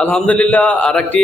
আলহামদুলিল্লাহ আর একটি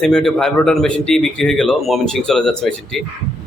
সেমিওটিভ ভাইব্রোটার মেশিনটি বিক্রি হয়ে গেল। সিং চলে যাচ্ছে মেশিনটি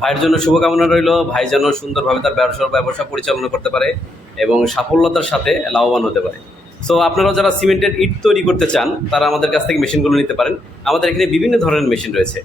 ভাইয়ের জন্য শুভকামনা রইল। ভাই যেন সুন্দরভাবে তার ব্যবসা ব্যবসা পরিচালনা করতে পারে এবং সাফল্যতার সাথে লাভবান হতে পারে। সো আপনারা যারা সিমেন্টের ইট তৈরি করতে চান, তারা আমাদের কাছ থেকে মেশিনগুলো নিতে পারেন। আমাদের এখানে বিভিন্ন ধরনের মেশিন রয়েছে।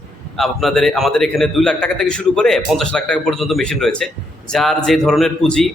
আপনাদের, আমাদের এখানে দুই লাখ টাকা থেকে শুরু করে পঞ্চাশ লাখ টাকা পর্যন্ত মেশিন রয়েছে। যার যে ধরনের পুঁজি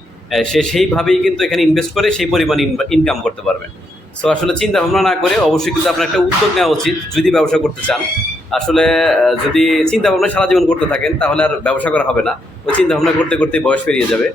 সে সেইভাবেই কিন্তু এখানে ইনভেস্ট করে, সেই পরিমাণ ইনকাম করতে পারবেন সো আসলে চিন্তা ভাবনা না করে অবশ্যই কিন্তু আপনার একটা উদ্যোগ নেওয়া উচিত যদি ব্যবসা করতে চান। আসলে যদি চিন্তা ভাবনা সারা জীবন করতে থাকেন, তাহলে আর ব্যবসা করা হবে না। ওই চিন্তা ভাবনা করতে করতে বয়স পেরিয়ে যাবে।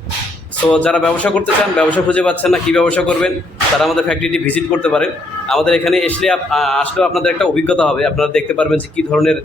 সো যারা ব্যবসা করতে চান, ব্যবসা খুঁজে পাচ্ছেন না, কী ব্যবসা করবেন, তারা আমাদের ফ্যাক্টরিটি ভিজিট করতে পারেন। আমাদের এখানে এসলে আসলেও আপনাদের একটা অভিজ্ঞতা হবে। আপনারা দেখতে পারবেন যে কী ধরনের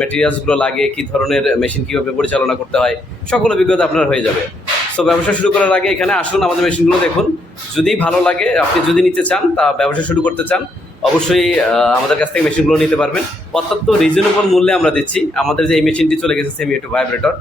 মেটেরিয়ালসগুলো লাগে, কী ধরনের মেশিন কীভাবে পরিচালনা করতে হয়। সকল অভিজ্ঞতা আপনার হয়ে যাবে। সো ব্যবসা শুরু করার আগে এখানে আসুন, আমাদের মেশিনগুলো দেখুন। যদি ভালো লাগে, আপনি যদি নিতে চান, তা ব্যবসা শুরু করতে চান, অবশ্যই আমাদের কাছ থেকে মেশিনগুলো নিতে পারবেন। অত্যন্ত রিজনেবল মূল্যে আমরা দিচ্ছি। আমাদের যে এই মেশিনটি চলে গেছে সেমি একটু ভাইব্রেটর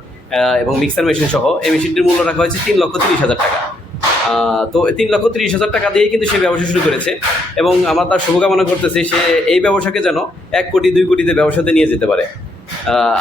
এবং মিক্সার মেশিন সহ, এই মেশিনটির মূল্য রাখা হয়েছে তিন লক্ষ তিরিশ হাজার টাকা। তো তিন লক্ষ তিরিশ হাজার টাকা দিয়েই কিন্তু সে ব্যবসা শুরু করেছে, এবং আমরা তার শুভকামনা করতেছি সে এই ব্যবসাকে যেন এক কোটি, দুই কোটিতে ব্যবসাতে নিয়ে যেতে পারে।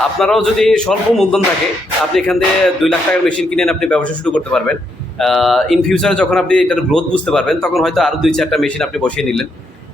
আপনারাও যদি স্বল্প মূলধন থাকে, আপনি এখান থেকে দুই লাখ টাকার মেশিন কিনেন, আপনি ব্যবসা শুরু করতে পারবেন। ইন ফিউচারে যখন আপনি এটার গ্রোথ বুঝতে পারবেন, তখন হয়তো আরও দুই চারটা মেশিন আপনি বসিয়ে নিলেন।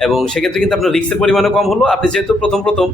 এবং সেক্ষেত্রে কিন্তু আপনার রিক্সের পরিমাণও কম হলো। আপনি যেহেতু প্রথম প্রথম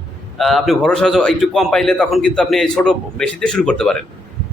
আপনি ভরসা একটু কম পাইলে তখন কিন্তু আপনি এই ছোটো মেশিন দিয়ে শুরু করতে পারেন।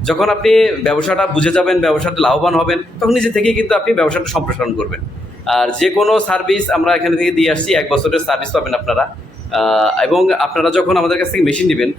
যখন আপনি ব্যবসাটা বুঝে যাবেন, ব্যবসাটা লাভবান হবেন, তখন নিজে থেকেই কিন্তু আপনি ব্যবসাটা সম্প্রসারণ করবেন। আর যে কোনো সার্ভিস আমরা এখানে থেকে দিয়ে আসছি, এক বছরের সার্ভিস পাবেন আপনারা। এবং আপনারা যখন আমাদের কাছ থেকে মেশিন নেবেন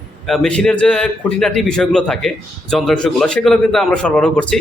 মেশিনের যে খুঁটিনাটি বিষয়গুলো থাকে, যন্ত্রাংশগুলো, সেগুলো কিন্তু আমরা সরবরাহ করছি।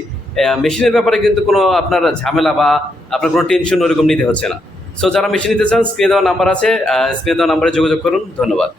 মেশিনের ব্যাপারে কিন্তু কোনো আপনার ঝামেলা বা আপনার কোনো টেনশন ওরকম নিতে হচ্ছে না। সো যারা মেশিন নিতে চান, স্ক্রিনে দেওয়া নাম্বার আছে স্ক্রিনে দেওয়া নাম্বারে যোগাযোগ করুন। ধন্যবাদ।